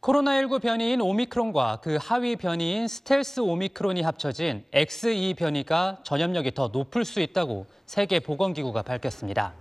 코로나19 변이인 오미크론과 그 하위 변이인 스텔스 오미크론이 합쳐진 XE 변이가 전염력이 더 높을 수 있다고 세계보건기구가 밝혔습니다.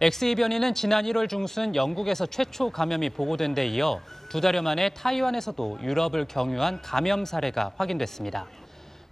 XE 변이는 지난 1월 중순 영국에서 최초 감염이 보고된 데 이어 두 달여 만에 타이완에서도 유럽을 경유한 감염 사례가 확인됐습니다.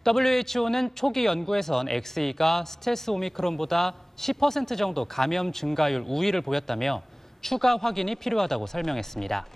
WHO는 초기 연구에선 XE가 스텔스 오미크론보다 10% 정도 감염 증가율 우위를 보였다며 추가 확인이 필요하다고 설명했습니다.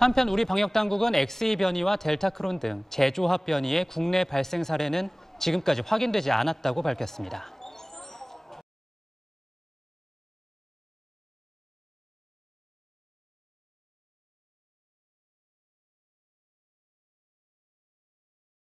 한편 우리 방역 당국은 XE 변이와 델타 크론 등 재조합 변이의 국내 발생 사례는 지금까지 확인되지 않았다고 밝혔습니다.